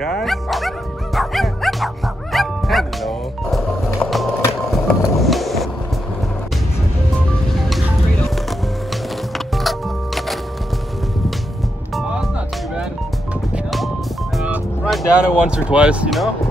guys. Hello. Oh, it's not too bad. Uh, ride down it once or twice, you know?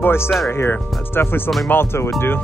Boy center here. That's definitely something Malto would do.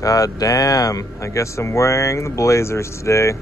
God damn. I guess I'm wearing the Blazers today.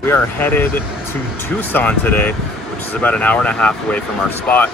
We are headed to Tucson today, which is about an hour and a half away from our spot.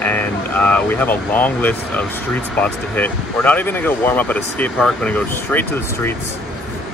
And uh, we have a long list of street spots to hit. We're not even gonna go warm up at a skate park, we're gonna go straight to the streets.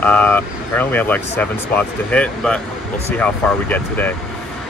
Uh, apparently we have like seven spots to hit, but we'll see how far we get today.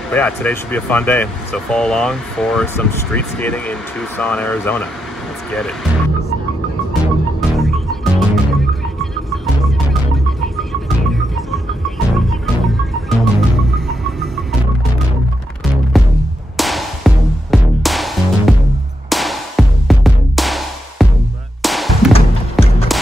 But yeah, today should be a fun day. So follow along for some street skating in Tucson, Arizona. Let's get it.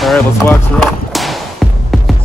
All right, let's watch the roll.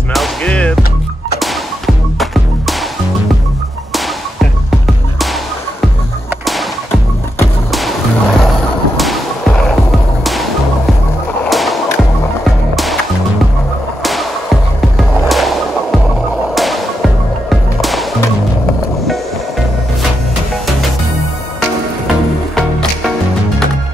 Smells good.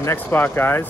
Right, next spot, guys.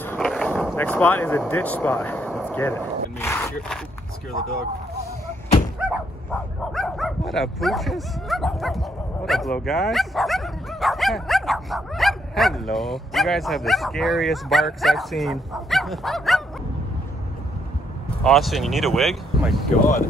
Next spot is a ditch spot. Let's get it. And me scare, scare the dog. What up, pooches? What up, little guys? Hello. You guys have the scariest barks I've seen. Austin, you need a wig? Oh my god.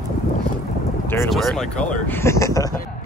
Dare It's to just wear my it? color.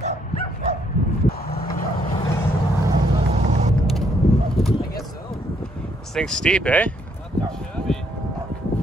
I guess so. This thing's steep, eh? Not too shabby.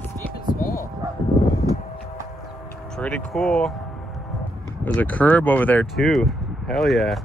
Steep and small. Pretty cool. There's a curb over there too. Hell yeah.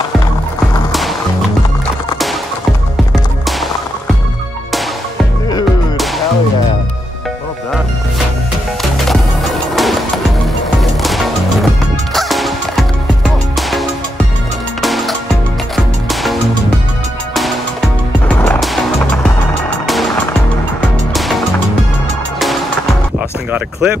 Clip.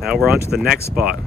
Now we're on to the next spot.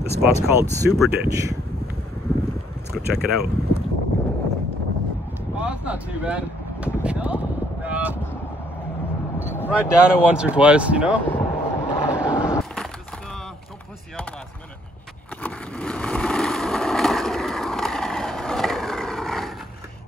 The spot's called Super Ditch. Let's go check it out. Oh, not too bad. No? Ride down it once or twice, you know? Just uh, don't pussy out last minute.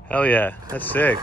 Hell yeah, that's sick.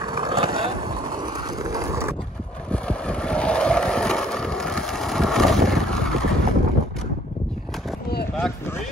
Back three.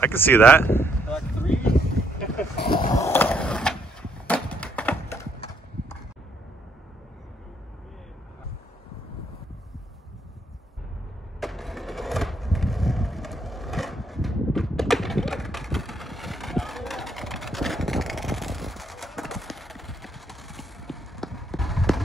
I can see that. Back.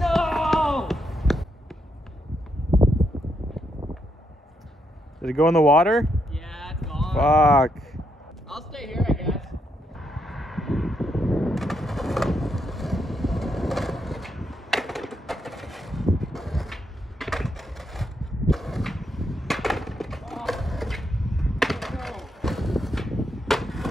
No! Did it go in the water? Yeah, it's gone. Fuck. I'll stay here, I guess.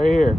Right here.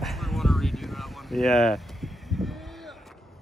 I want to redo that one. Yeah.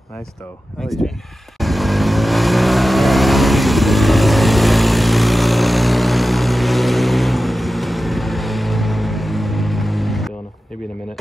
Nice though. Hell Thanks, yeah. Jay. Don't know. Maybe in a minute.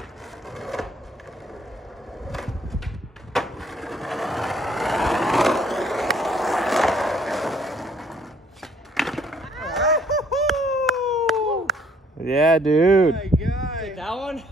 Yeah, dude. My guy. Take that one.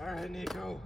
All right, Nico.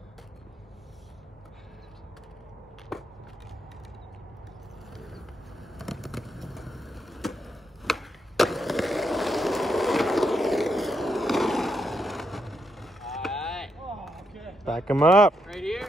Alright. Oh, okay. Back him up. Right here.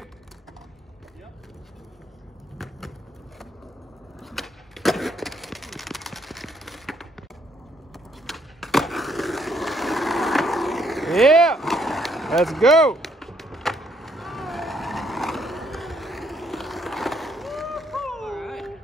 Yeah. Let's go. Alright.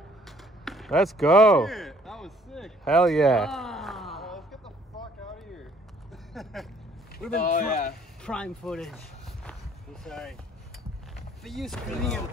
Let's go. Shit, that was sick. Hell yeah. Ah. Oh, let's get the fuck out of here. Would have been Oh, pri- yeah. prime footage.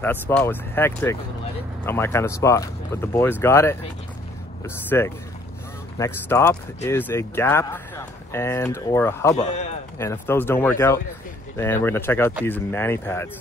That spot was hectic. Not my kind of spot, but the boys got it. It. Was sick. Next stop is a gap and or a hubba. And if those don't work out, then we're gonna check out these manny pads.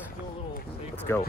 Let's go.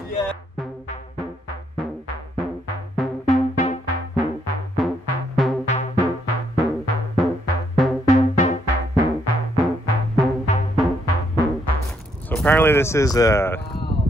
Apparently this is a,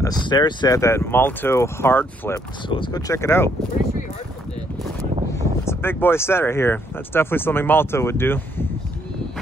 a stair set that Malto hard flipped. So let's go check it out. Pretty sure you hard flipped it. It's a big boy set right here. That's definitely something Malto would do.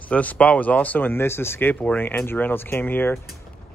So this spot was also in This Is Skateboarding. Andrew Reynolds came here,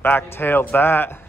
backtailed that,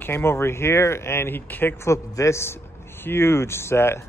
came over here, and he kickflipped this huge set.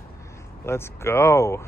Let's go.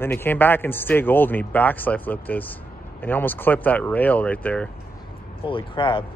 Then he came back and stay gold and he backside flipped this. And he almost clipped that rail right there. Holy crap.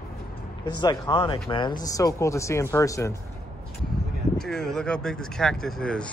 This is iconic, man. This is so cool to see in person. Dude, look how big this cactus is.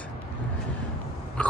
He's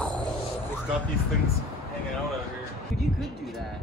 got these things hanging out out here. Dude, you could do that.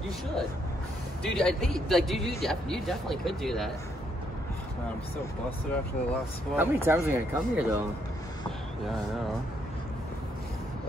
You should. Dude, I think, like, dude, you, def- you definitely could do that. Man, I'm so busted after the last spot. How many times are you gonna come here, though? Yeah, I know.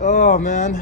Oh man.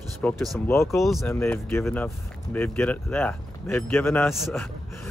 Just spoke to some locals and they've given us they've get it yeah they've given us a,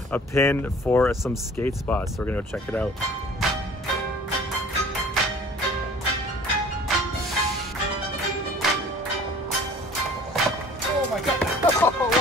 a pin for some skate spots. So we're gonna go check it out. Oh my god. Oh,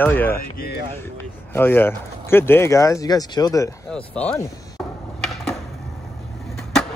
Hell yeah. It. Hell yeah. Good day, guys. You guys killed it. That was fun.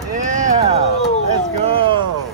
Yeah. Let's go.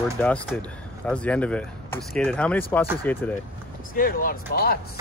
We're dusted. That was the end of it. We skated. How many spots we skate today? I'm scared a lot of spots.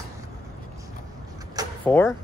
Four?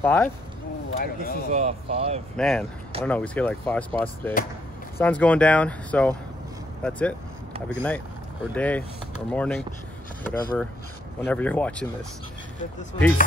Five? Ooh, I don't This know. is uh five. Man, I don't know. We skated like five spots today. Sun's going down, so that's it. Have a good night, or day, or morning, whatever, whenever you're watching this. Peace.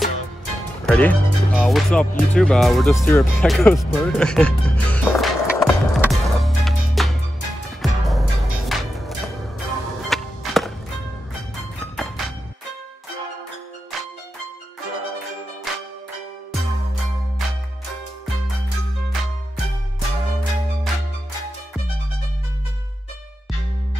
Ready? Uh, what's up, YouTube? Uh, we're just here at Pecos Bird.